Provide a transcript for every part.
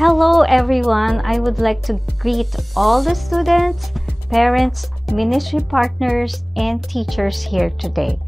Hello everyone! I would like to greet all the students, parents, ministry partners, and teachers here today.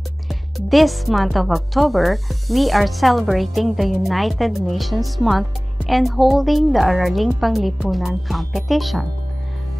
This month of October, we are celebrating the United Nations Month and holding the Araling Panlipunan competition.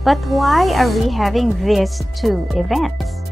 But why are we having these two events?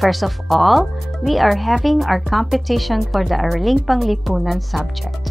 First of all, we are having our competition for the Araling Panlipunan subject.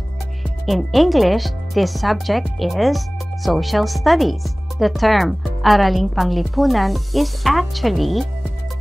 In English, this subject is Social Studies. The term Araling Panlipunan is actually,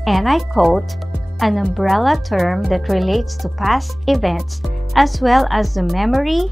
and I quote, an umbrella term that relates to past events as well as the memory,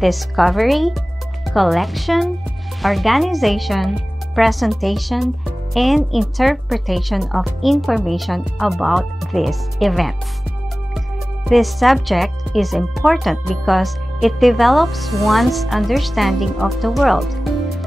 discovery, collection, organization, presentation, and interpretation of information about these events. This subject is important because it develops one's understanding of the world.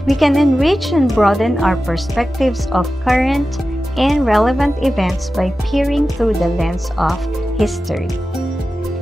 We can enrich and broaden our perspectives of current and relevant events by peering through the lens of history.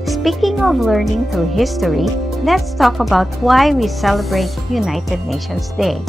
Speaking of learning through history, let's talk about why we celebrate United Nations Day.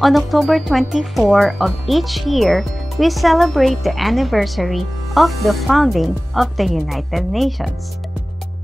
On October 24 of each year, we celebrate the anniversary of the founding of the United Nations.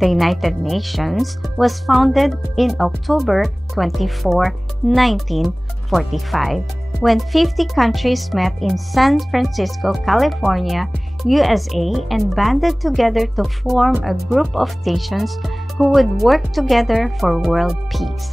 The United Nations was founded in October 24, 1945 when 50 countries met in San Francisco, California, USA, and banded together to form a group of nations who would work together for world peace.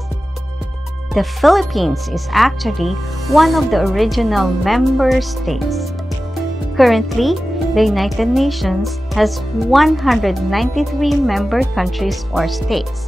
The Philippines is actually one of the original member states. Currently, the United Nations has 193 member countries or states.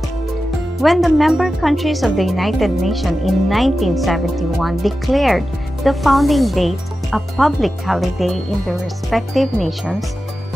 When the member countries of the United Nations in 1971 declared the founding date a public holiday in their respective nations,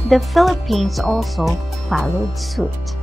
the Philippines also followed suit.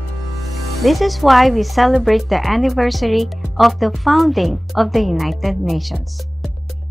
This is why we celebrate the anniversary of the founding of the United Nations.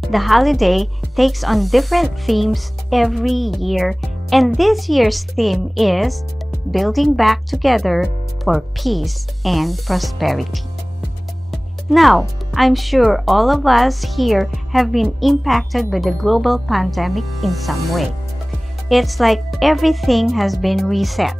The holiday takes on different themes every year, and this year's theme is Building Back Together for peace and prosperity. Now, I'm sure all of us here have been impacted by the global pandemic in some way. It's like everything has been reset.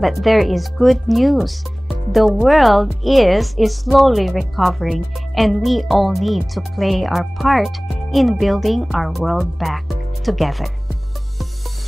But there is good news. The world is, is slowly recovering and we all need to play our part in building our world back together.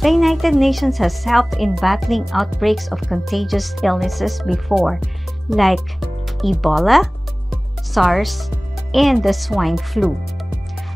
The United Nations has helped in battling outbreaks of contagious illnesses before, like Ebola, SARS, and the swine flu.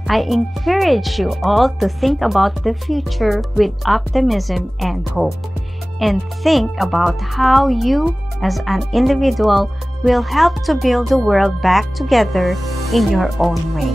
I encourage you all to think about the future with optimism and hope, and think about how you, as an individual, will help to build the world back together in your own way.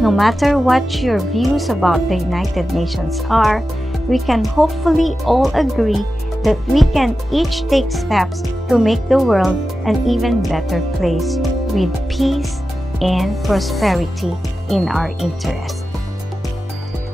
No matter what your views about the United Nations are, we can hopefully all agree that we can each take steps to make the world an even better place with peace and prosperity in our interest.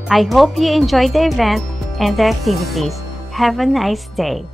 I hope you enjoyed the event and the activities. Have a nice day.